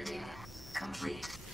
Landing complete.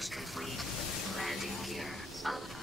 Launch complete. Landing gear up.